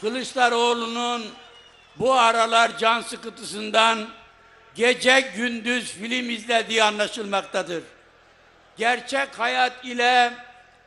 Kılıçdaroğlu'nun bu aralar can sıkıntısından gece gündüz film izlediği anlaşılmaktadır. Gerçek hayat ile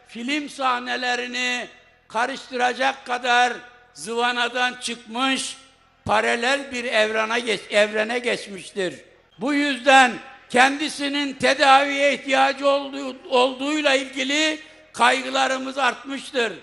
film sahnelerini karıştıracak kadar zıvanadan çıkmış, paralel bir evrana geç, evrene geçmiştir. Bu yüzden kendisinin tedaviye ihtiyacı olduğu, olduğuyla ilgili kaygılarımız artmıştır.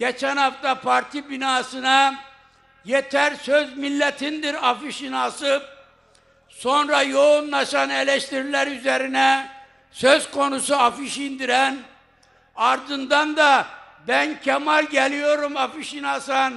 Geçen hafta parti binasına yeter söz milletindir afişini asıp sonra yoğunlaşan eleştiriler üzerine söz konusu afişi indiren ardından da ben Kemal geliyorum afişini asan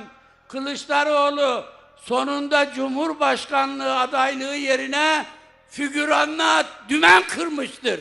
Kılıçdaroğlu sonunda Cumhurbaşkanlığı adaylığı yerine figüranlığa dümen kırmıştır.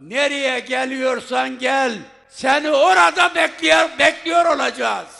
Nereye geliyorsan gel. Seni orada bekliyor, bekliyor olacağız.